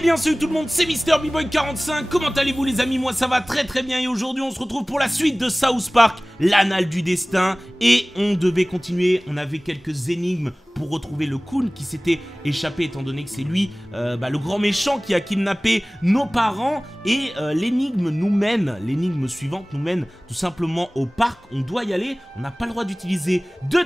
Eh bien salut tout le monde, c'est Mister boy 45 comment allez-vous les amis? Moi ça va très très bien. Et aujourd'hui on se retrouve pour la suite de South Park, l'anal du destin. Et on devait continuer, on avait quelques énigmes pour retrouver le Coon qui s'était échappé étant donné que c'est lui euh, bah, le grand méchant qui a kidnappé nos parents. Et euh, l'énigme nous mène, l'énigme suivante nous mène tout simplement au parc, on doit y aller, on n'a pas le droit d'utiliser de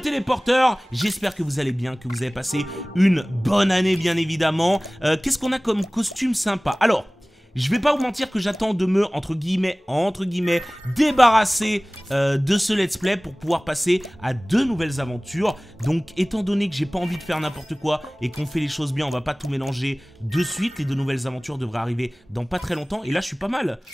téléporteurs, j'espère que vous allez bien, que vous avez passé une bonne année bien évidemment. Euh, qu'est-ce qu'on a comme costume sympa? Alors, je vais pas vous mentir que j'attends de me, entre guillemets, entre guillemets, débarrasser euh, de ce let's play pour pouvoir passer à deux nouvelles aventures. Donc, étant donné que j'ai pas envie de faire n'importe quoi et qu'on fait les choses bien, on va pas tout mélanger de suite. Les deux nouvelles aventures devraient arriver dans pas très longtemps. Et là, je suis pas mal.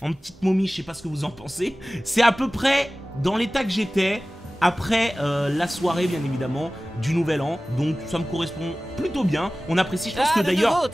En petite momie, je sais pas ce que vous en pensez. C'est à peu près dans l'état que j'étais après euh, la soirée bien évidemment du nouvel an. Donc ça me correspond plutôt bien. On apprécie. Je pense Ah, que d'ailleurs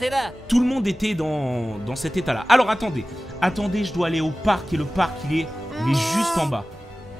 tout le monde était dans, dans cet état là alors attendez. Attendez je dois aller au parc. Et le parc il est, il est juste en bas.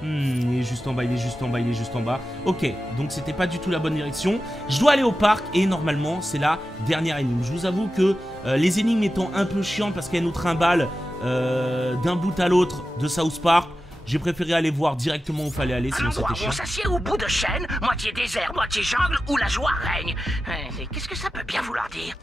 Hmm, il est juste en bas, il est juste en bas, il est juste en bas. Ok, donc c'était pas du tout la bonne direction. Je dois aller au parc et normalement c'est la dernière énigme. Je vous avoue que euh, les énigmes étant un peu chiantes parce qu'elles nous trimballent euh, d'un bout à l'autre de South Park, j'ai préféré aller voir directement où il fallait aller, sinon Un c'était chiant. on s'assied au bout de chaîne, moitié désert, moitié jungle, où la joie règne. Euh, Qu'est-ce que ça peut bien vouloir dire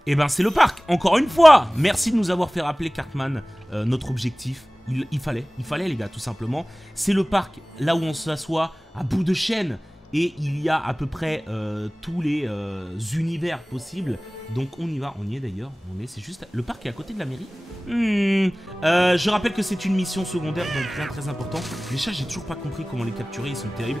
Eh ben c'est le parc, encore une fois Merci de nous avoir fait rappeler Cartman euh, notre objectif. Il, il fallait, il fallait les gars tout simplement. C'est le parc là où on s'assoit à bout de chaîne. Et il y a à peu près euh, tous les euh, univers possibles. Donc on y va, on y est d'ailleurs. On est, c'est juste, le parc est à côté de la mairie. Hmm, euh, je rappelle que c'est une mission secondaire, donc rien de très important. Les chats, j'ai toujours pas compris comment les capturer, ils sont terribles.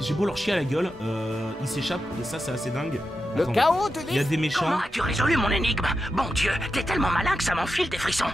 J'ai beau leur chier à la gueule, euh, ils s'échappent, et ça c'est assez dingue. Le Attendez. chaos, tu Il y a dis des méchants. Comment as-tu résolu mon énigme? Bon Dieu, t'es tellement malin que ça m'enfile des frissons.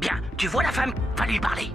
Bien, tu vois la femme Va lui parler.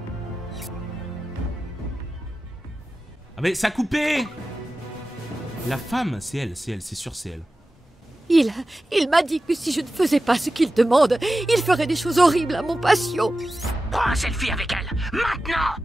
Ah mais ça a coupé La femme, c'est elle, c'est elle, c'est sûr c'est elle. Il, il m'a dit que si je ne faisais pas ce qu'il demande, il ferait des choses horribles à mon patient. Prends un selfie avec elle, maintenant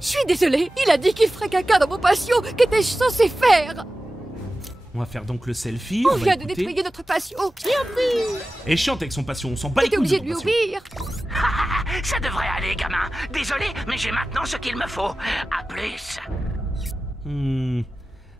Je suis désolée, il a dit qu'il ferait caca dans mon patient. Qu'étais-je censé faire? On va faire donc le selfie. On vient de nettoyer notre patient. Elle est chiante avec son passion, on s'en bat les J'étais couilles obligé de lui passion. obéir. Ça devrait aller, gamin. Désolé, mais j'ai maintenant ce qu'il me faut. À plus. Hmm,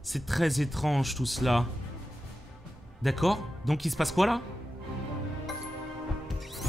c'est très étrange tout cela. D'accord Donc il se passe quoi là?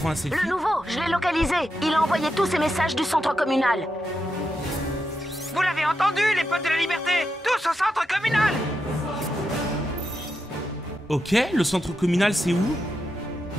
Prends un selfie. Le nouveau, je l'ai localisé. Il a envoyé tous ses messages du centre communal. Vous l'avez entendu, les potes de la liberté Tous au centre communal Ok, le centre communal c'est où?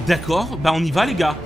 D'accord, bah on y va les gars.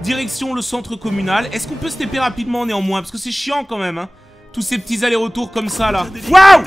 Direction le centre communal. Est-ce qu'on peut se taper rapidement néanmoins? Parce que c'est chiant quand même, hein. Tous ces petits allers-retours comme ça là. Waouh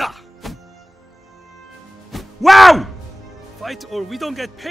Waouh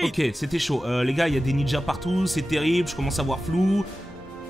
Ok, c'était chaud. Euh, les gars, il y a des ninjas partout, c'est terrible, je commence à voir flou.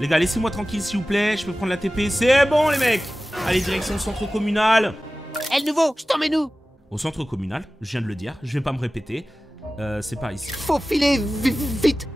Les gars, laissez-moi tranquille s'il vous plaît, je peux prendre la TP. C'est bon les mecs Allez, direction centre communal. Eh, le nouveau, je t'emmène où? Au centre communal, je viens de le dire, je vais pas me répéter. Euh, c'est par ici. Faut filer vi- vite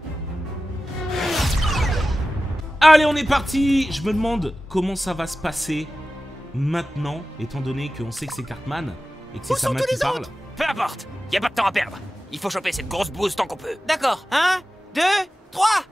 Allez, on est parti Je me demande comment ça va se passer maintenant, étant donné qu'on sait que c'est Cartman et que c'est sa main qui parle. Peu importe, y a pas de temps à perdre. Il faut choper cette grosse bouse tant qu'on peut. D'accord, un, deux, trois.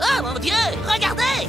Oh mon Dieu, regardez.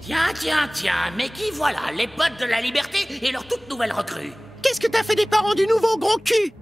Tiens, tiens, tiens, mais qui voilà Les potes de la liberté et leur toute nouvelle recrue. Qu'est-ce que t'as fait des parents du nouveau, gros cul?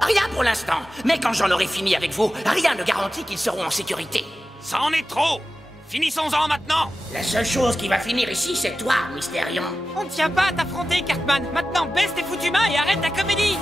Rien pour l'instant, mais quand j'en aurai fini avec vous, rien ne garantit qu'ils seront en sécurité. Ça en est trop. Finissons-en maintenant. La seule chose qui va finir ici, c'est toi, Mystérion. On ne tient pas à t'affronter, Cartman. Maintenant, baisse tes foutus mains et arrête ta comédie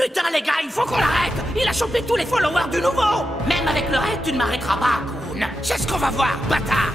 Putain, les gars, il faut qu'on l'arrête. Il a chopé tous les followers du nouveau. Même avec le raid, tu ne m'arrêteras pas, Coon C'est ce qu'on va voir, bâtard.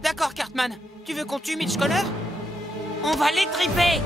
D'accord, Cartman. Tu veux qu'on tue Mitch Connor On va les triper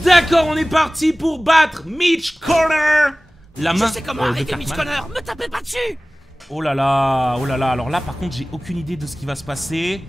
D'accord, on est parti pour battre Mitch Corner La main. Je sais comment euh, arrêter Mitch. Connor, me tapez pas dessus. Oh là là, oh là là. Alors là, par contre, j'ai aucune idée de ce qui va se passer.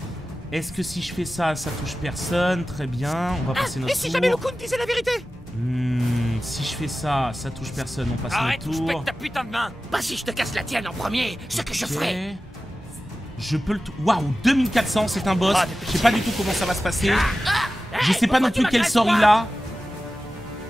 Est-ce que si je fais ça, ça touche personne? Très bien, on va passer notre Et si tour. jamais le Kun disait la vérité? Hmm, si je fais ça, ça touche personne, on passe Arrête notre je tour. pète ta putain de main Pas si je te casse la tienne en premier, ce que je ferai Je peux le... Waouh, 2400, c'est un boss. Ah, Je sais pas du tout comment ça va se passer. Je sais pas non plus quel sort il a.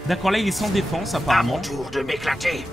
D'accord, là il est sans défense À apparemment. mon tour de m'éclater.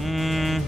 Hmm.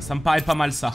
Ça me paraît pas mal ça.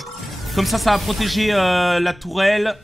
Comme ça, ça va protéger euh, la tourelle.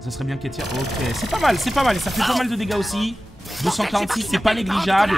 Ça serait bien qu'elle tire. Ok, c'est pas mal, c'est pas mal. Et ça fait pas mal de dégâts aussi. 246, c'est pas négligeable.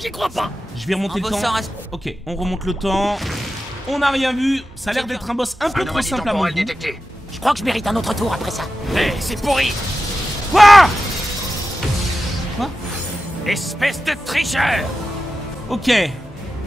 J'y crois pas. Je vais remonter le temps. Ok, on remonte le temps. On n'a rien vu. Ça a l'air d'être un boss un peu trop simple à mon. Je crois que je mérite un autre tour après ça. Hé, c'est pourri Quoi? Espèce de tricheur Ok.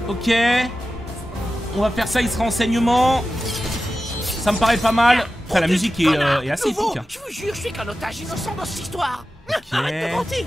Ok. On va faire ça, il sera enseignement. Ça me paraît pas mal. Enfin, la musique est, euh, est assez Nouveau, épique. hein. Je vous jure, je suis qu'un otage innocent dans cette histoire. Arrête de mentir.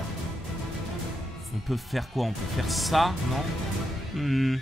On peut faire quoi? On peut faire ça Non? Hmm.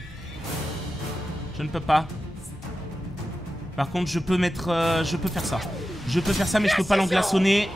Je ne peux pas. Par contre, je peux mettre... euh, je peux faire ça. Je peux faire ça, mais je peux pas l'englaçonner.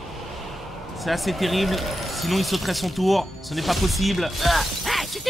C'est assez terrible. Sinon, il sauterait son tour. Ce n'est pas possible. Ah,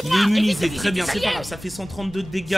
Il est immunisé. Très bien, c'est pas grave. Ça fait 132 de dégâts.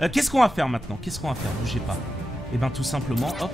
Euh, Qu'est-ce qu'on va faire maintenant? Qu'est-ce qu'on va faire? Bougez pas. Et ben tout simplement, hop,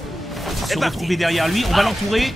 se retrouver derrière lui. On va l'entourer.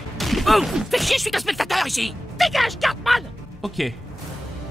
Oh, fais chier, je suis qu'un spectateur ici. Dégage, Cartman. Ok.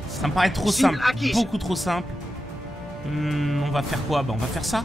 Ça me paraît trop simple. Beaucoup trop simple. Hmm, on va faire quoi? Bah on va faire ça.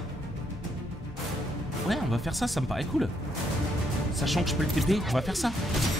Ouais, on va faire ça, ça me paraît cool. Sachant que je peux le TP, on va faire ça.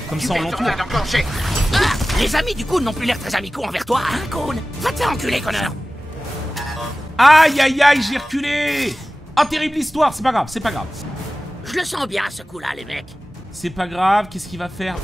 Comme ça on l'entoure. Ah, les amis du coup n'ont plus l'air très amicaux envers toi, hein, Coon Va te faire enculer, connard. Aïe aïe aïe, j'ai reculé Ah terrible histoire, c'est pas grave, c'est pas grave. Je le sens bien, ce coup-là, les mecs. C'est pas grave, qu'est-ce qu'il va faire?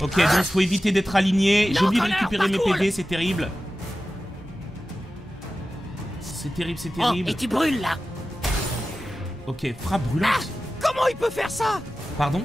Ok, donc faut éviter d'être aligné. J'ai oublié de récupérer mes cool. PD, c'est terrible. C'est terrible, c'est Oh, terrible. et tu brûles, là. Ok, frappe brûlante. Comment il peut faire ça? Pardon?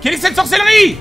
Quelle est cette sorcellerie?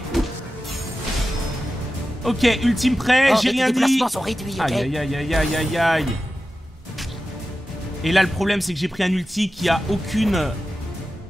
Ok, ultime prêt, Oh, j'ai rien dit. sont réduits, Aïe aïe aïe aïe aïe aïe aïe. Et là le problème c'est que j'ai pris un ulti qui a aucune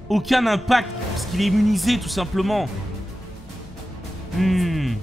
aucun impact parce qu'il est immunisé tout simplement. Hmm.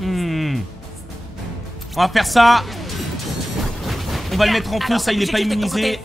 Hmm. On va faire ça. On va le mettre en feu, ça il est j'ai pas immunisé.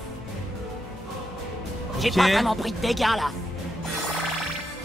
J'ai pas vraiment pris de dégâts là.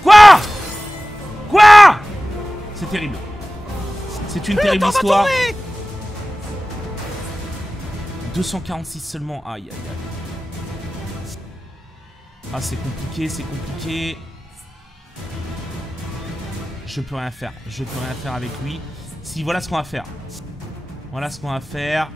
Quoi? Quoi? C'est terrible. C'est une terrible histoire. 246 seulement. Aïe aïe aïe. Ah c'est compliqué, c'est compliqué. Je peux rien faire. Je peux rien faire avec lui. Si, voilà ce qu'on va faire. Voilà ce qu'on va faire.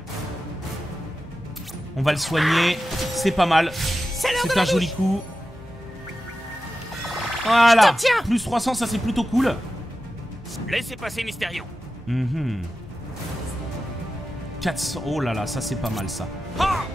On va le soigner. C'est pas mal. C'est un joli coup. Voilà. Plus 300, ça c'est plutôt cool. Laissez passer Mystérion Mhm. 400. Oh là là, ça c'est pas mal ça.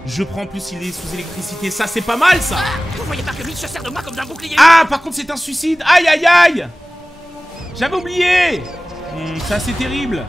Je prends en plus il est sous électricité. Ça c'est pas mal ça. Vous voyez pas que Mitch se sert de moi comme d'un bouclier Ah, par contre c'est un suicide. Aïe aïe aïe. J'avais oublié. Hmm, ça c'est terrible.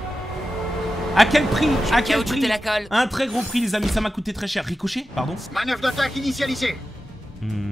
À quel prix À quel prix la colle. Un très gros prix les amis, ça m'a coûté très cher. Ricochet, pardon. Manœuvre d'attaque initialisée. Hmm.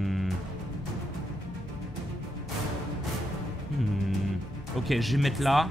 Ok, je vais mettre là.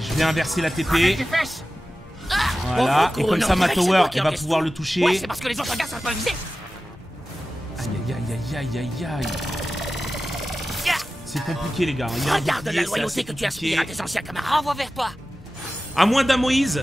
Je vais inverser la TP. Voilà. Oh, Et oh, comme non, ça, ma tower, elle va pouvoir le toucher. Ouais, c'est parce que les autres gars savent pas viser. Aïe aïe aïe aïe aïe aïe aïe. C'est compliqué les gars. Il y a un Regarde bouclier, la loyauté que tu inspires à tes anciens camarades. Renvoie vers toi. À moins d'un Moïse.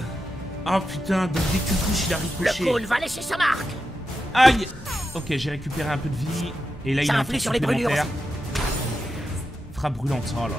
Ah putain, donc dès que tu le touches, il a Le ricoché. Coon va laisser sa marque. Aïe Ok, j'ai récupéré un peu de vie. Et là, il a un tour sur les brûlures. Frappe brûlante. Oh là là.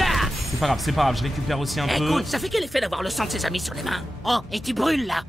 Ah C'est pas grave, c'est pas grave. Je récupère aussi un peu. Écoute, ça fait quel effet d'avoir le sang de ses amis sur les mains Oh, et tu brûles là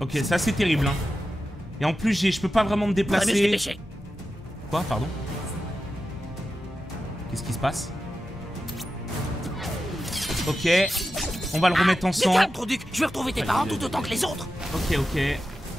Ok, ça c'est terrible. Hein. Et en plus, j'ai, je peux pas vraiment me déplacer. Quoi Pardon? Qu'est-ce qui se passe? Ok. On va le remettre en sang. Je veux retrouver tes parents tout autant que les autres Ok, ok.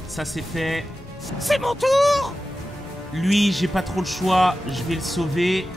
Ça c'est fait. C'est mon tour Lui, j'ai pas trop le choix. Je vais le sauver.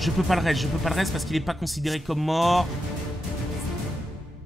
Je peux pas le reste. Je peux pas le reste parce qu'il est pas considéré comme mort.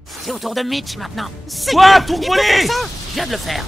C'est au tour de Mitch maintenant. Quoi Tour volé Je viens de le faire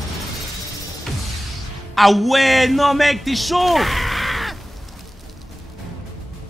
Ah ouais Non mec, t'es chaud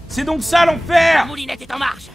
C'est donc ça La l'enfer moulinette est en marche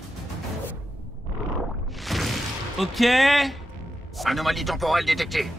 Ok. Anomalie temporelle détectée.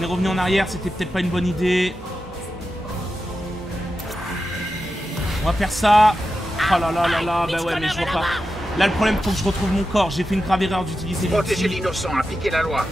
On est revenu en arrière, c'était peut-être pas une bonne idée. On va faire ça. Oh là là là là, bah ouais, mais je vois pas. Là, le problème, faut que je retrouve mon corps. J'ai fait une grave erreur d'utiliser Protégez l'outil. l'innocent, appliquez la loi.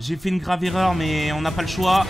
J'ai fait une grave erreur, mais on n'a pas le choix.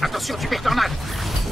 Attention, tu perds tornade.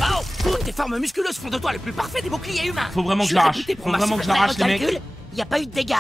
Oh tes formes musculeuses font de toi le plus parfait des boucliers humains Faut vraiment que je l'arrache. Faut vraiment que je l'arrache, les mecs. recalcul. Y a pas eu de dégâts.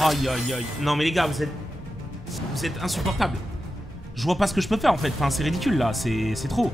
Aïe aïe aïe. Non mais les gars, vous êtes... Vous êtes insupportables. Je vois pas ce que je peux faire en fait. Enfin, c'est ridicule là. C'est c'est trop.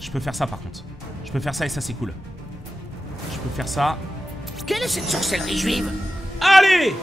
Je peux faire ça par contre. Je peux faire ça et ça c'est cool. Je peux faire ça. Quelle est cette sorcellerie juive? Allez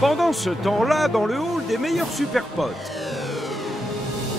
Pendant ce temps-là, dans le hall des meilleurs super potes.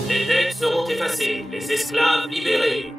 Les dettes seront effacées, les esclaves libérés.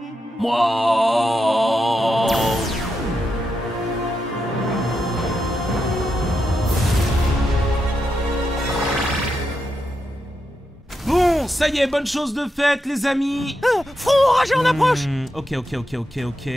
Bon, ça y est, bonne chose de faite les amis. Front orageux en approche Hmm, ok, ok, ok, ok, ok.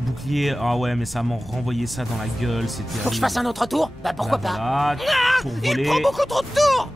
Bouclier, ah ouais, mais ça m'a renvoyé ça dans la gueule, c'était. Faut que je fasse un autre tour Bah pourquoi pas pour Il prend beaucoup trop de tours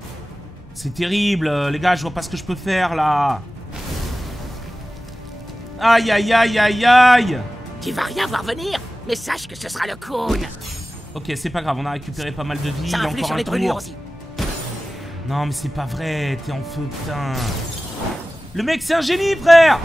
C'est terrible, euh, les gars, je vois pas ce que je peux faire là. Aïe aïe aïe aïe aïe Tu vas rien voir venir, mais sache que ce sera le cône. Ok, c'est pas grave, on a récupéré pas mal de vie. Ça il y a influe encore sur un les tour. aussi. Non, mais c'est pas vrai, t'es en feu, putain. Le mec, c'est un génie, frère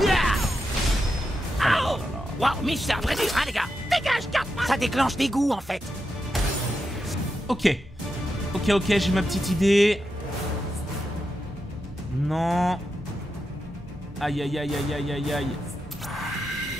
Waouh, Mitch, c'est un vrai dur, hein, les gars Dégage, Cartman Ça déclenche des goûts en fait. Ok. Ok, ok, j'ai ma petite idée. Non. Aïe, aïe, aïe, aïe, aïe, aïe, aïe.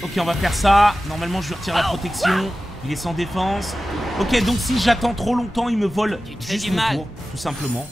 Ok, on va faire ça. Normalement, je lui retire la protection. Il est sans défense. Ok, donc si j'attends trop longtemps, il me vole juste du mon mal. tour, tout simplement.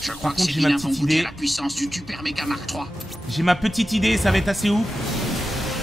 Je Par contre, j'ai ma petite idée. puissance du Super Mega Mark III. J'ai ma petite idée, ça va être assez ouf.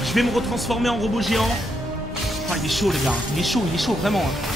Je vais me retransformer en robot géant. Ah, il est chaud, les gars. Il est chaud, il est chaud, vraiment. hein.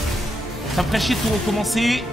Ça me ferait chier de tout recommencer.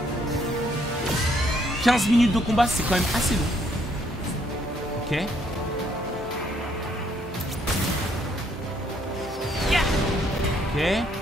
15 minutes de combat, c'est quand même assez long. Ok. Ok.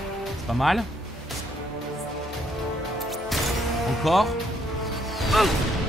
Pas mal. Encore.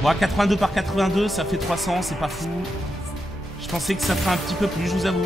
Bon, à 82 par 82, ça fait 300, c'est pas fou. Je pensais que ça ferait un petit peu plus, je vous avoue.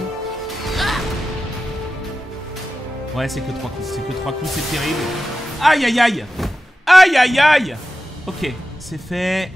Ouais, c'est que 3 coups. C'est que 3 coups, c'est terrible. Aïe, aïe, aïe Aïe, aïe, aïe Ok, c'est fait.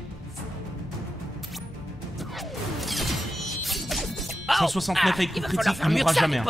169 avec il coup va falloir critique, il mourra jamais. hein.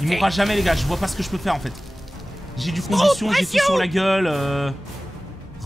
Il mourra jamais, les gars. Je vois pas ce que je peux faire en fait. J'ai du combustion, j'ai tout sur la gueule. euh.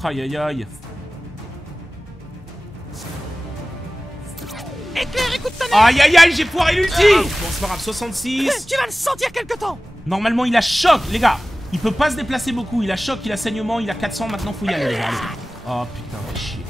Aïe, aïe, aïe. Éclair, écoute ta Aïe, aïe, aïe, j'ai foiré l'ulti Bon, c'est pas grave, 66. Tu vas le sentir quelque temps Normalement, il a choc, les gars. Il peut pas se déplacer beaucoup. Il a choc, il a saignement, il a 400. Maintenant, faut y aller, les gars. allez. Oh putain, fait chier.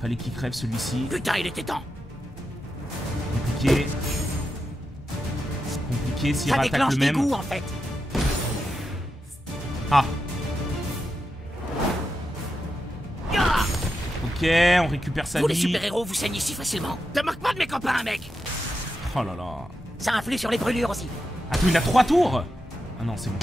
Fallait qu'il crève celui-ci. Putain, il était temps. Compliqué. Compliqué s'il déclenche le même. goûts en fait. Ah. Ok, on récupère sa Vous les vie. super-héros, vous saignez si facilement. Te moque pas de mes copains, mec Oh là là. Ça influe sur les brûlures aussi. Attends, il a trois tours Ah non, c'est bon.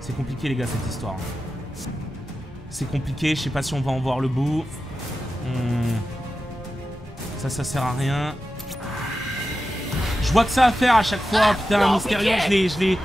C'est compliqué, les gars, cette histoire. C'est compliqué, je sais pas si on va en voir le bout. Hmm. Ça, ça sert à rien. Je vois que ça à faire à chaque fois. Putain, non, Mystérion, Mickey. je l'ai, je l'ai,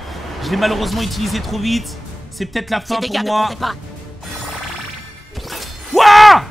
je l'ai malheureusement utilisé trop vite. C'est peut-être la fin pour moi. comptaient pas. Ouah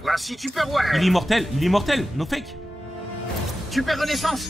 Voici Il est immortel, il est immortel, no fake. Super Renaissance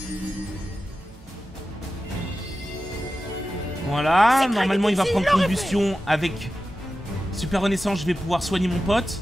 Voilà, normalement il va prendre combustion avec Super Renaissance, je vais pouvoir soigner mon pote.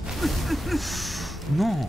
Non,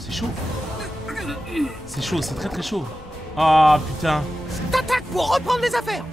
c'est chaud. C'est chaud, c'est très très chaud. Ah putain, T'attaques pour reprendre les affaires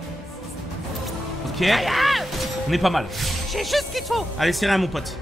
ok. On est pas mal. J'ai juste ce qu'il faut Allez, c'est rien mon pote.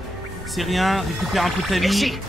C'est rien, récupère un peu ta vie.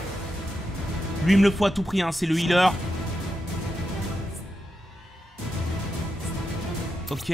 Lui il me le faut à tout prix, hein, c'est le healer. Ok.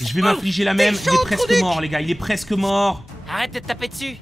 Je vais m'infliger la même. Il est presque mort, les gars. Il est presque mort. Arrête de te taper dessus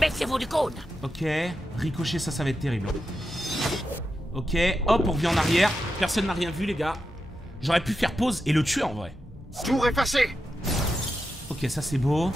Méfiez-vous du cône Ok, ricochet, ça, ça va être terrible. Ok, hop, on revient en arrière. Personne n'a rien vu, les gars. J'aurais pu faire pause et le tuer en vrai. Tour effacé Ok, ça c'est beau.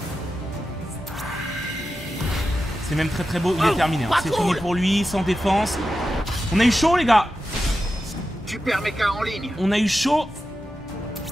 C'est même très très beau, il est Oh, terminé. hein. C'est cool. fini pour lui, sans défense. On a eu chaud, les gars. Super méca en ligne On a eu chaud.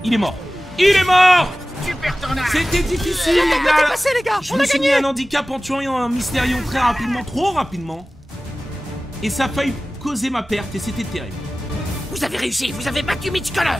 Il est mort. Il est mort Super tornade C'était difficile, les gars. Passez les gars Je me suis mis un handicap en tuant un Mystérion très rapidement, trop rapidement. Et ça a failli causer ma perte et c'était terrible. Vous avez réussi, vous avez battu Mitch Connor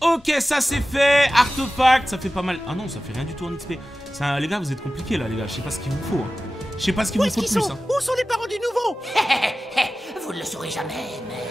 Ok, ça c'est fait. Artefact, ça fait pas mal. Ah non, ça fait rien du tout en XP. Ça, les gars, vous êtes compliqués là, les gars. Je sais pas ce qu'il vous faut. hein. Je sais pas ce qu'il vous faut de plus. hein. Où sont les parents du nouveau Vous ne le saurez jamais, mais...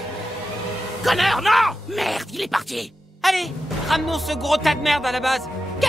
Connor, non Merde, il est parti Allez, ramenons ce gros tas de merde à la base.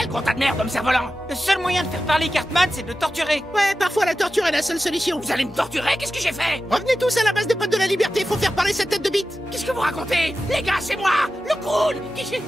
Quel gros tas de merde, homme cerf-volant Le seul moyen de faire parler Cartman, c'est de le torturer. Ouais, parfois la torture est la seule solution. Vous allez me torturer? Qu'est-ce que j'ai fait? Revenez tous à la base des potes de la liberté, faut faire parler cette tête de bite. Qu'est-ce que vous racontez? Les gars, c'est moi Le cool Qui j'ai-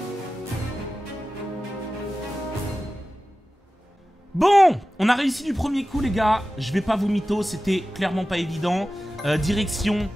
Bon, on a réussi du premier coup, les gars. Je vais pas vous mytho, c'était clairement pas évident. Euh, direction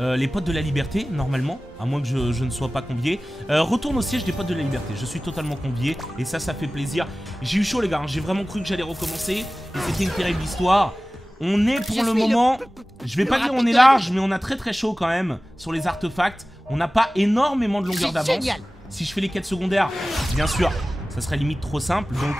euh, les potes de la liberté, normalement, à moins que je, je ne sois pas convié. Euh, retourne au siège des potes de la liberté. Je suis totalement convié et ça, ça fait plaisir. J'ai eu chaud, les gars. hein. J'ai vraiment cru que j'allais recommencer et c'était une terrible histoire. On est pour Je le moment, je vais le pas dire on est large, mais on a très très chaud quand même sur les artefacts. On n'a pas énormément de longueur d'avance. Si je fais les quêtes secondaires, bien sûr, ça serait limite trop simple. Donc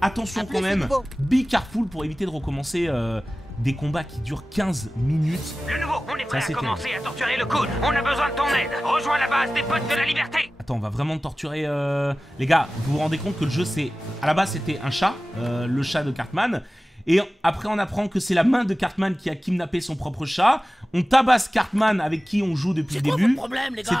attention quand même. Be careful pour éviter de recommencer euh, des combats qui durent 15 minutes. Le nouveau, on est prêt Ça, à commencer à torturer le coude. On a besoin de ton aide. Rejoins la base des potes de la liberté. Attends, on va vraiment torturer... euh, Les gars, vous vous rendez compte que le jeu, c'est... À la base, c'était un chat, euh, le chat de Cartman. Et après, on apprend que c'est la main de Cartman qui a kidnappé son propre chat. On tabasse Cartman avec qui on joue depuis le C'est quoi début. votre problème, les gars? C'est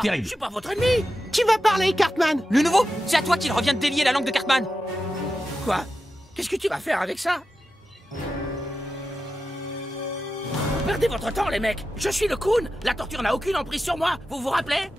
terrible. Je suis pas votre ennemi Qui va parler, Cartman? Le nouveau? C'est à toi qu'il revient de délier la langue de Cartman. Quoi? Qu'est-ce que tu vas faire avec ça? Perdez votre temps, les mecs. Je suis le Coon La torture n'a aucune emprise sur moi, vous vous rappelez?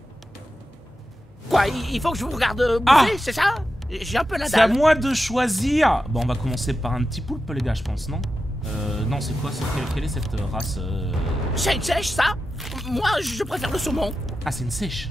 Quoi, il faut que je vous regarde euh, Ah. c'est ça? J'ai un peu la C'est à dalle. moi de choisir. Bon, on va commencer par un petit poulpe, les gars, je pense, non? Euh, Non, c'est quoi quelle est cette euh, race euh? C'est une sèche, ça? Moi, je préfère le saumon. Ah, c'est une sèche.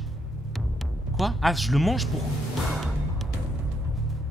Quoi? Ah, je le mange pour...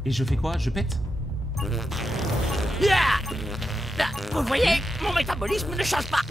Et je fais quoi? Je pète? Yeah Ah, Vous voyez, mon métabolisme ne change pas.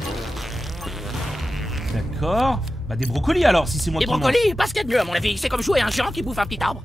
D'accord. Bah des brocolis alors, si c'est moi qui mange. brocolis, pas ce qu'il y a de mieux, à mon avis. C'est comme jouer à un géant qui bouffe un petit arbre.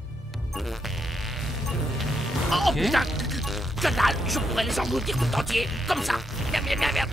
Oh putain Que dalle Je pourrais les engloutir tout entier, comme ça Merde, merde, merde, merde.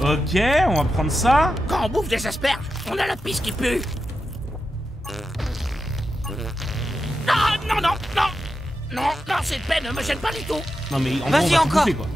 Ok, on va prendre ça. Quand on bouffe des asperges, on a la pisse qui pue Non, non, cette peine ne me gêne pas du tout Non mais en Vas-y, gros, on va encore. bouffer, quoi.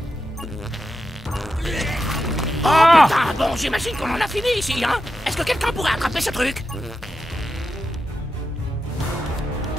Oh Ah putain, bon, j'imagine qu'on en a fini ici, hein Est-ce que quelqu'un pourrait attraper ce truc?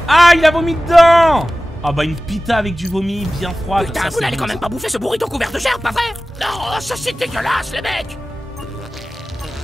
Ah, il a vomi dedans Ah bah une pita avec du vomi bien froide. Putain, ça, vous c'est n'allez quand même pas bouffer ce burrito couvert de gerbe, pas vrai? Non, ça c'est dégueulasse, les mecs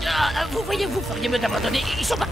Ah, Vous voyez, vous feriez mieux d'abandonner, ils sont pas...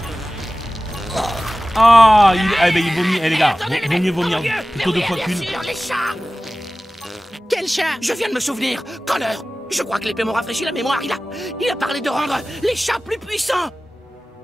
Ah, il, ah, bah, il vomit. Eh les gars, vaut, mieux vomir plutôt deux fois bien qu'une. sûr, les chats Quel chat? Je viens de me souvenir, Connor Je crois que l'épée m'ont rafraîchi la mémoire, il a... Il a parlé de rendre les chats plus puissants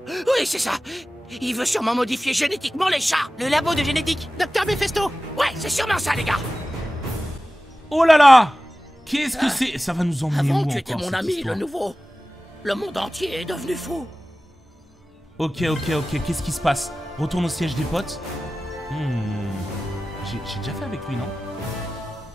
Oui, c'est ça Il veut sûrement modifier génétiquement les chats Le labo de génétique. Docteur Mephisto? Ouais, c'est sûrement ça, les gars Oh là là Qu'est-ce que c'est? Ça va nous emmener Avant, où tu étais mon ami, histoire? le nouveau. Le monde entier est devenu fou. Ok, ok, ok. Qu'est-ce qui se passe? Retourne au siège des potes. Hmm. J'ai déjà fait avec lui, non?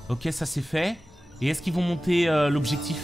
Ok, ça c'est fait. Et est-ce qu'ils vont monter euh, l'objectif?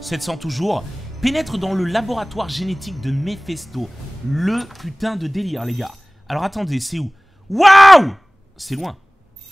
700 toujours. Pénètre dans le laboratoire génétique de Mephisto. Le putain de délire, les gars. Alors attendez, c'est où? Waouh C'est loin.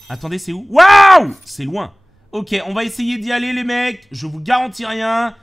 Attendez, c'est où? Waouh C'est loin. Ok, on va essayer d'y aller, les mecs. Je vous garantis rien.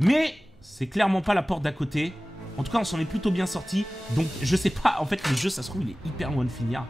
Mais c'est clairement pas la porte d'à côté. En tout cas, on s'en est plutôt bien sorti. Donc, je sais pas. En fait, le jeu, ça se trouve, il est hyper loin de finir.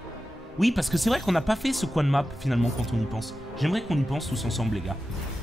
Oui, parce que c'est vrai qu'on n'a pas fait ce coin de map, finalement, quand on y pense. J'aimerais qu'on y pense tous ensemble, les gars.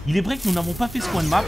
Il est vrai que nous n'avons pas fait ce coin de map.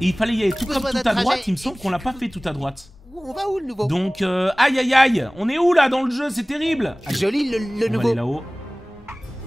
Et il fallait y aller tout comme tout à droite. Il me semble qu'on l'a pas fait tout à droite. On va où le nouveau? Donc, euh, aïe aïe aïe, on est où là dans le jeu? C'est terrible. Allez, Joli le, le on va nouveau. aller là-haut.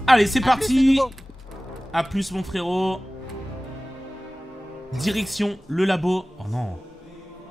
Allez, c'est le parti. A plus mon frérot. Direction le labo. Oh non.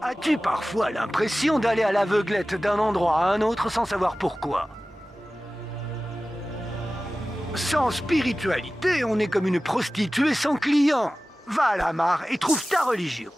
As-tu parfois l'impression d'aller à l'aveuglette d'un endroit à un autre sans savoir pourquoi? Sans spiritualité, on est comme une prostituée sans client. Va à la mare et trouve ta religion.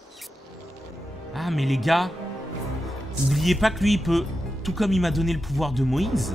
Ah mais les gars, n'oubliez pas que lui il peut, tout comme il m'a donné le pouvoir de Moïse,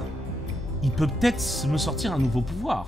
il peut peut-être me sortir un nouveau pouvoir.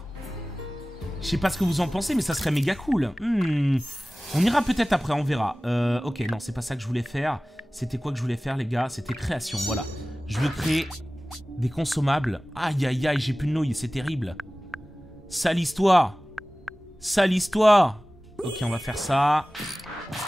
Je sais pas ce que vous en pensez, mais ça serait méga cool. Hmm. On ira peut-être après, on verra. Euh, ok, non, c'est pas ça que je voulais faire. C'était quoi que je voulais faire, les gars? C'était création, voilà. Je veux créer des consommables. Aïe, aïe, aïe, j'ai plus de nouilles, c'est terrible. Sale histoire. Sale histoire. Ok, on va faire ça.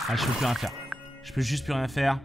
Ah, je peux plus rien faire. Je peux juste plus rien faire.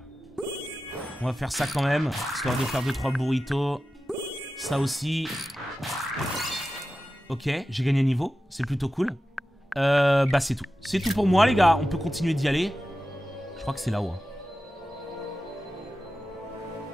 On va faire ça quand même, histoire de faire 2-3 burritos. Ça aussi. Ok, j'ai gagné niveau, c'est plutôt cool. Euh, bah c'est tout. C'est tout pour moi les gars, on peut continuer d'y aller. Je crois que c'est là-haut. hein.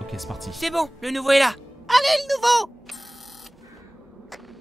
Ok, c'est parti. C'est bon, le nouveau est là. Allez, le nouveau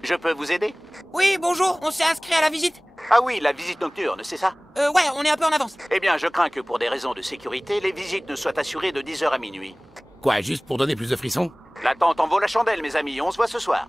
Je peux vous aider? Oui, bonjour, on s'est inscrit à la visite. Ah oui, la visite nocturne, c'est ça? Euh, ouais, on est un peu en avance. Eh bien, je crains que pour des raisons de sécurité, les visites ne soient assurées de 10h à minuit. Quoi, juste pour donner plus de frissons? L'attente en vaut la chandelle, mes amis, on se voit ce soir.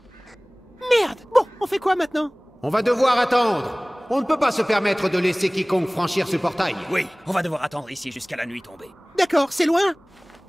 Merde Bon, on fait quoi maintenant? On va devoir attendre. On ne peut pas se permettre de laisser quiconque franchir ce portail. Oui, on va devoir attendre ici jusqu'à la nuit tombée. D'accord, c'est loin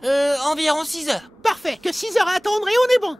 Euh, environ 6 heures. Parfait, que 6 heures à attendre et on est bon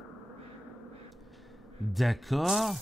D'accord.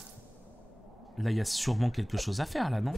Là, il y a sûrement quelque chose à faire là, non?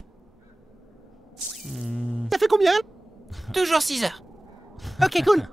Hmm, Ça fait combien? Toujours 6 heures. Ok, cool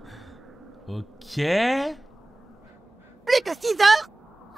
Ok. Plus que 6 heures?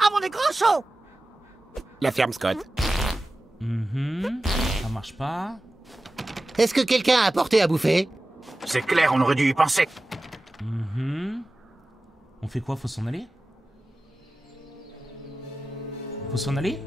Avant le grand show La ferme Scott. Ça marche pas. Est-ce que quelqu'un a apporté à bouffer? C'est clair, on aurait dû y penser. Mhm. On fait quoi? Faut s'en aller? Faut s'en aller?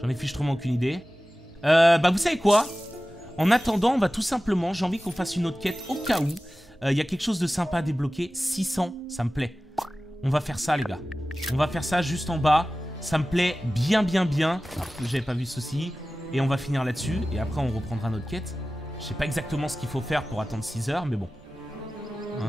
J'en ai fichtrement aucune idée. Euh, bah vous savez quoi? En attendant, on va tout simplement, j'ai envie qu'on fasse une autre quête au cas où. Il y a quelque chose de sympa à débloquer. 600, ça me plaît. On va faire ça les gars. On va faire ça juste en bas. Ça me plaît bien bien bien. Ah, J'avais pas vu ceci. Et on va finir là-dessus. Et après on reprendra notre quête. Je sais pas exactement ce qu'il faut faire pour attendre 6 heures, mais bon.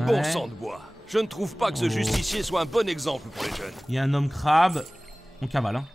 Bon sang de bois. Je ne trouve pas que ce Oh. justicier soit un bon exemple pour les jeunes. Il y a un homme crabe. On cavale, hein.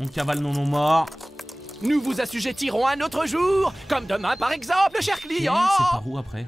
On cavale non non morts. Nous vous assujettirons un autre jour, comme demain par exemple, cher client c'est par où après?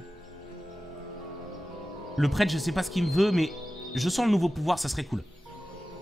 Le prêtre, je sais pas ce qu'il me veut, mais je sens le nouveau pouvoir, ça serait cool.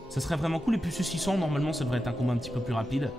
Ça serait vraiment cool. Et puis ce 600, normalement, ça devrait être un combat un petit peu plus rapide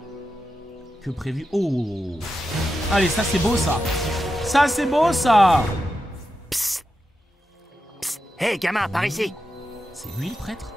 que prévu. Oh Allez, ça c'est beau ça Ça c'est beau ça Hé, gamin, par ici C'est lui le prêtre?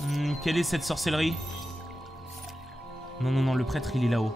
Hmm, Quelle est cette sorcellerie? Non, non, non, le prêtre il est là-haut.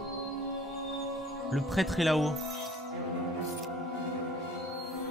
Le prêtre est là-haut.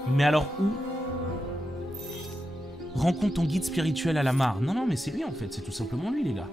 Mais alors où? Rencontre ton guide spirituel à la mare. Non, non, mais c'est lui en fait, c'est tout simplement lui les gars.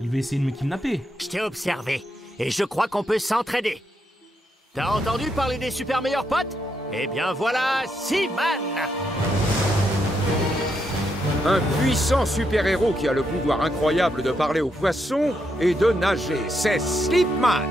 Il va essayer de me kidnapper. Je t'ai observé, et je crois qu'on peut s'entraider. T'as entendu parler des super meilleurs potes? Eh bien voilà, Seaman Un puissant super-héros qui a le pouvoir incroyable de parler aux poissons et de nager. C'est Slipman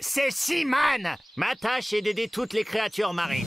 C'est Seaman Ma tâche est d'aider toutes les créatures marines.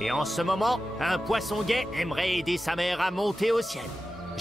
Et en ce moment, un poisson gay aimerait aider sa mère à monter au ciel.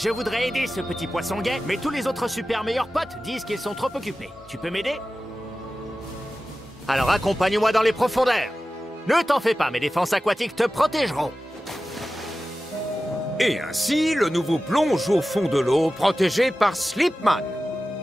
Je voudrais aider ce petit poisson gay, mais tous les autres super meilleurs potes disent qu'ils sont trop occupés. Tu peux m'aider? Alors accompagne-moi dans les profondeurs. Ne t'en fais pas, mes défenses aquatiques te protégeront. Et ainsi, le nouveau plonge au fond de l'eau, protégé par Slipman.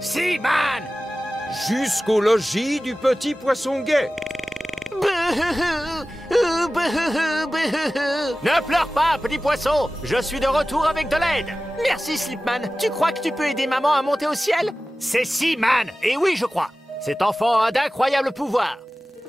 Seaman Jusqu'au logis du petit poisson gay. Ne pleure pas, petit poisson. Je suis de retour avec de l'aide. Merci, Slipman. Tu crois que tu peux aider maman à monter au ciel? C'est Seaman. Et oui, je crois. Cet enfant a d'incroyables pouvoirs.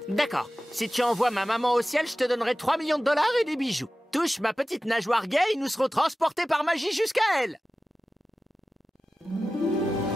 D'accord. Si tu envoies ma maman au ciel, je te donnerai 3 millions de dollars et des bijoux. Touche ma petite nageoire gay nous serons transportés par magie jusqu'à elle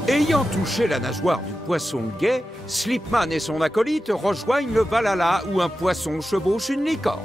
Ayant touché la nageoire du poisson gay, Slipman et son acolyte rejoignent le Valhalla où un poisson chevauche une licorne.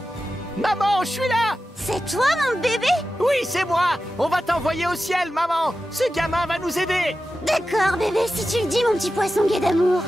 Maman, je suis là! C'est toi, mon bébé? Oui, c'est moi! On va t'envoyer au ciel, maman! Ce gamin va nous aider! D'accord, bébé, si tu le dis, mon petit poisson gay d'amour.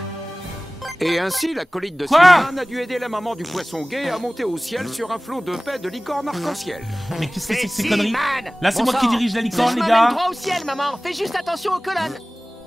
Et ainsi, la colite de Slipman a dû aider la maman du poisson gay à monter au ciel sur un flot de paix de licorne arc-en-ciel. Mais qu'est-ce que c'est que ces conneries? Là, c'est Bon moi qui dirige la licorne, les gars. droit au ciel, maman. Fais juste attention aux colonnes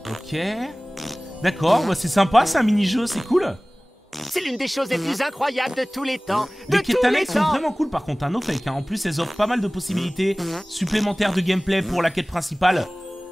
Ok. D'accord, bah c'est sympa, c'est un mini-jeu, c'est cool. C'est l'une des choses les plus incroyables de tous les temps De Les Ketanex sont vraiment cool par contre, un no fake. hein. En plus, elles offrent pas mal de possibilités supplémentaires de gameplay pour la quête principale.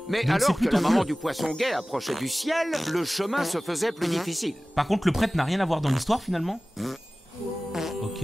Mais Donc, alors que la maman cool. du poisson gay approchait du ciel, le chemin se faisait plus difficile. Par contre, le prêtre n'a rien à voir dans l'histoire finalement. Ok.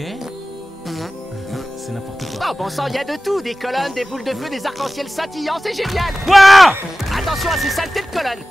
C'est n'importe quoi. Oh bon sang, il y a de tout Des colonnes, des boules de feu, des arcs-en-ciel scintillants, c'est génial. Quoi Attention à ces saletés de colonnes.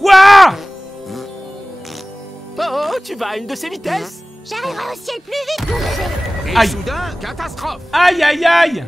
Quoi Oh, oh, tu vas à une de ces vitesses. J'arriverai au ciel plus vite, mon bébé Et Aïe. soudain, catastrophe. Aïe aïe aïe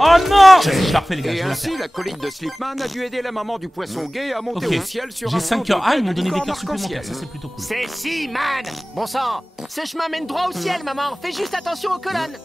Oh non Je la refais les gars, je Et vais la faire. ainsi, la colite de Slipman a dû aider la maman du poisson gay à monter Ok. au ciel sur J'ai un 5 flot cœurs. Ah, ils m'ont donné des cœurs supplémentaires, ça c'est plutôt cool. C'est si, man Bon sang, ce chemin mène droit au ciel, maman Fais juste attention aux colonnes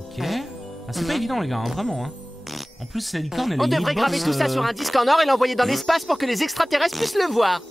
Ok. Ah, c'est pas évident les gars, hein, vraiment. Hein. En plus, la licorne elle On est devrait graver tout ça euh, sur un disque en or et l'envoyer dans l'espace pour que les extraterrestres puissent le voir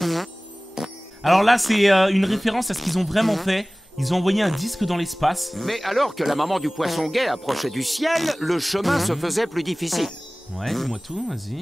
Alors là, c'est euh, une référence à ce qu'ils ont vraiment fait. Ils ont envoyé un disque dans l'espace. Mais alors que la maman du poisson gay approchait du ciel, le chemin se faisait plus difficile. Ouais, dis-moi tout, vas-y.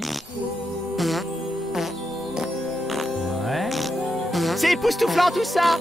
Ouais, C'est époustouflant tout ça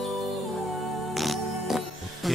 ok.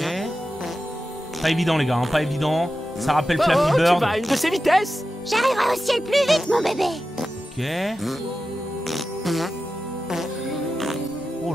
Pas évident les gars, hein, pas évident. Ça rappelle Oh, Flappy oh, tu Bird. vas à une de ces vitesses J'arriverai au ciel plus vite, mon bébé Ok.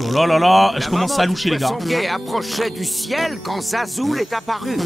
Oh là là là là, je La commence à loucher les gars. approchait du ciel quand Zazoul est apparu.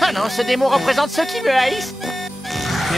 Ah non, ce démon représente ceux qui me haïssent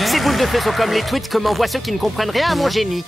Ces boules de feu sont comme les tweets que m'envoient ceux qui ne comprennent rien à mon génie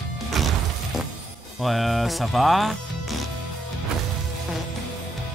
Ouais, euh, ça va.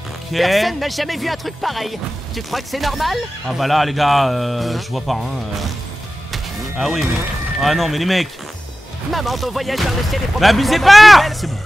Ok. Personne n'a jamais vu un truc pareil Tu crois que c'est normal? Ah bah là les gars, euh, je vois pas. Hein, euh. Ah oui mais... Ah non mais les mecs. Maman, ton voyage vers le ciel est probablement abusez pas C'est bon.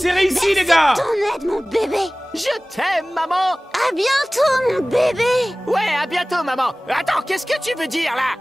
C'est réussi Merci les gars. Ton aide, mon bébé. Je t'aime, maman. À bientôt, mon bébé. Ouais, à bientôt, maman. Attends, qu'est-ce que tu veux dire, là?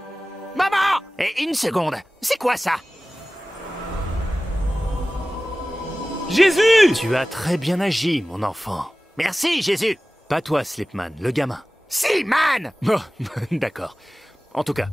Maman! Et une seconde, c'est quoi ça? Jésus! Tu as très bien agi, mon enfant. Merci, Jésus. Pas toi, Slipman, le gamin. Si, man Oh, d'accord. En tout cas,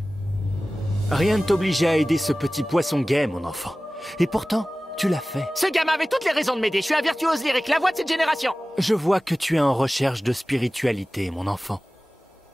rien ne t'obligeait à aider ce petit poisson gay, mon enfant. Et pourtant, tu l'as fait. Ce gamin avait toutes les raisons de m'aider, je suis un virtuose lyrique, la voix de cette génération Je vois que tu es en recherche de spiritualité, mon enfant.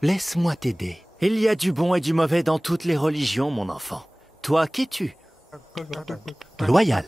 Laisse-moi t'aider. Il y a du bon et du mauvais dans toutes les religions, mon enfant. Toi, qu'es-tu Loyal.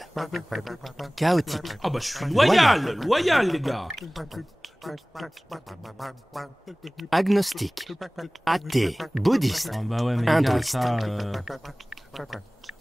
Chaotique. Ah bah je suis loyal, loyal les gars. Agnostique. Athée. Bouddhiste. Ah bah ouais mais Hindouiste. ça... Euh...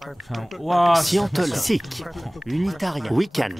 Enfin, ouah, Scientologue. Sikh. Unitarien. Wiccan.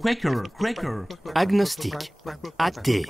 Quaker, Quaker. Agnostique. Athée.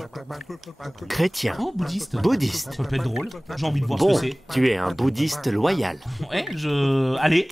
Chrétien. Oh, bouddhiste. Bouddhiste. Ça peut être drôle. J'ai envie de voir Bon, ce que c'est. tu es un bouddhiste loyal. Ouais, je... Allez.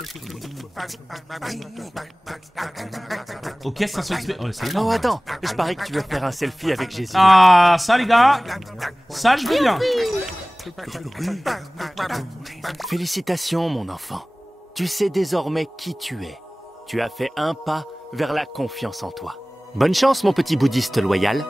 Ok, 500 XP. C'est Oh, énorme. attends, je parie que tu veux faire un selfie avec Jésus. Ah, ça les gars. Ça, je veux bien. Félicitations, mon enfant. Tu sais désormais qui tu es. Tu as fait un pas vers la confiance en toi. Bonne chance, mon petit bouddhiste loyal.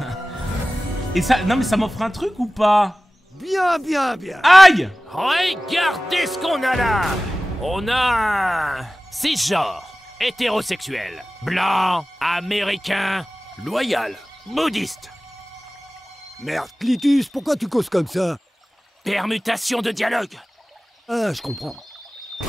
Et ça... Non mais ça m'offre un truc ou pas? Bien, bien, bien. Aïe Regardez ce qu'on a là On a un cisgenre, hétérosexuel, blanc, américain, loyal, bouddhiste. Merde, Clitus, pourquoi tu causes comme ça? Permutation de dialogue. Ah, je comprends.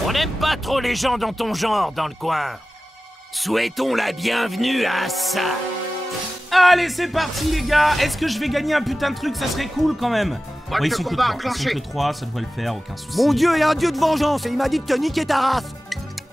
On n'aime pas trop les gens dans ton genre dans le coin. Souhaitons la bienvenue à ça. Allez, c'est parti les gars Est-ce que je vais gagner un putain de truc? Ça serait cool quand même. Ils sont que combat 3, ils sont enclenchée. que 3, ça devrait le faire, aucun souci. Mon dieu est un dieu de vengeance et il m'a dit de te niquer ta race.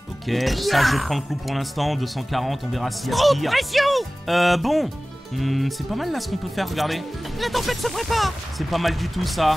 Ok, ça je prends le coup pour l'instant, 240, on verra s'il y a Trop de pire. pression Euh, bon, Hmm, c'est pas mal là ce qu'on peut faire, regardez. La tempête se prépare C'est pas mal du tout ça.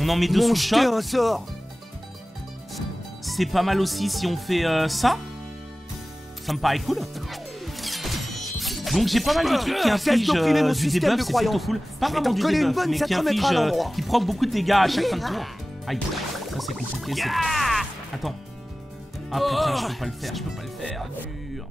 On en met deux sous Mon choc. un sort. C'est pas mal aussi si on fait euh, ça. Ça me paraît cool. Donc j'ai pas mal de trucs qui infligent euh, du debuff, de c'est plutôt cool. Pas vraiment du debuff, bonne, mais qui inflige, euh, qui proc beaucoup de dégâts à chaque fin de tour. Aïe, ça c'est compliqué. c'est- Attends. Ah putain, je peux pas le faire, je peux pas le faire, dur.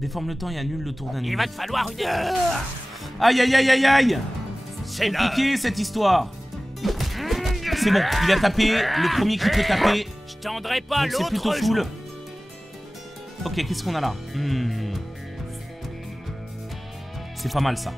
Déforme le temps et annule le tour d'un Il va te falloir une... Aïe aïe aïe aïe aïe C'est. Compliqué cette histoire. C'est bon, il a tapé, le premier qui peut taper, Je tendrai pas donc c'est l'autre plutôt cool. Ok, qu'est-ce qu'on a là Hmm. C'est pas mal ça.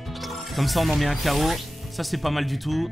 Comme ça on en met un KO. Ça c'est pas mal du tout.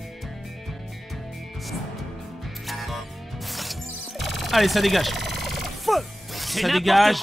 Allez, ça dégage. Ça dégage.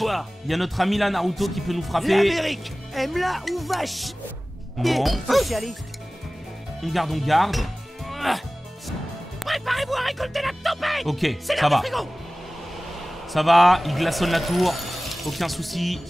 Il y a notre ami là, Naruto, qui peut nous frapper. L'Amérique aime-la ou vache Non. Socialiste On garde, on garde. Préparez-vous à récolter la tempête Ok, C'est ça va. Ça va, il glaçonne la tour. Aucun souci.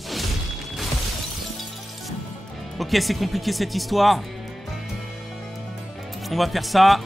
Ok, c'est compliqué cette histoire. On va faire ça.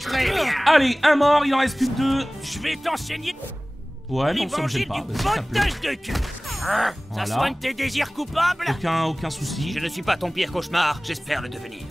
Très bien. Allez, un mort, il en reste plus que deux. Je vais t'enseigner Ouais, non, ça me gêne pas. de cul. Ça Voilà. soigne tes désirs coupables Aucun, aucun souci. Je ne suis pas ton pire cauchemar, j'espère le devenir.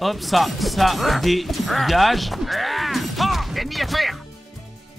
Hop, ça, ça dégage. Ennemi à faire.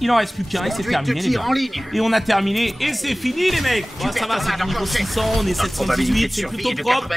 Il en reste plus qu'un et c'est terminé, les gars. Et on a terminé et c'est fini, les mecs. Ouais, ça va, c'est niveau 600, on est 718, c'est plutôt propre.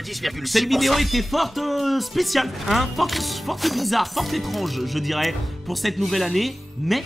Cette vidéo était forte euh, spéciale, hein, forte, forte bizarre, forte étrange, je dirais, pour cette nouvelle année. Mais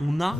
on a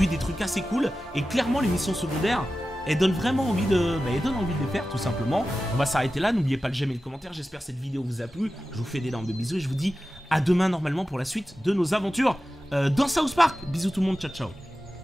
eu des trucs assez cool et clairement les missions secondaires. Elles donnent vraiment envie de, bah, elles donnent envie de les faire tout simplement. On va s'arrêter là. N'oubliez pas le j'aime et le commentaire. J'espère que cette vidéo vous a plu. Je vous fais d'énormes bisous et je vous dis à demain normalement pour la suite de nos aventures dans South Park. Bisous tout le monde. Ciao ciao.